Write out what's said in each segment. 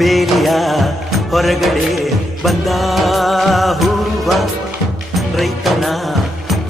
ಬೇಲಿಯ ಹೊರಗಡೆ ಬಂದ ಹೂವ ರೈತನ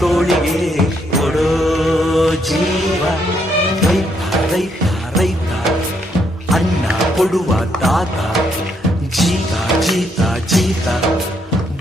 ತೋಳಿಗೆ ಕೊಡೋ ಜೀವ. ರೈತ ರೈತ ರೈತ, ಅನ್ನ ಕೊಡುವ ತಾತ ಜೀತ ಜೀತ ಜೀತ,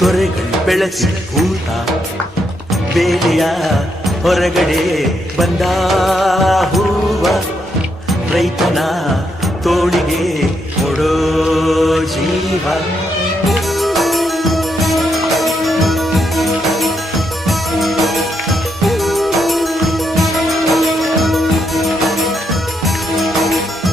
ದೊರೆಗಳು ಬೆಳೆಸಿ ಭೂತ. ಬೇಲಿಯ ಹೊರಗಡೆ ಬಂದ ಹೂವ ರೈತನ ಜೀವ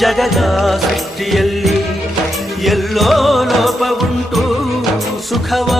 ಜಗದ ಸೃಷ್ಟಿಯಲ್ಲಿ ಎಲ್ಲೋ ಲೋಪ ಉಂಟು ಸುಖವ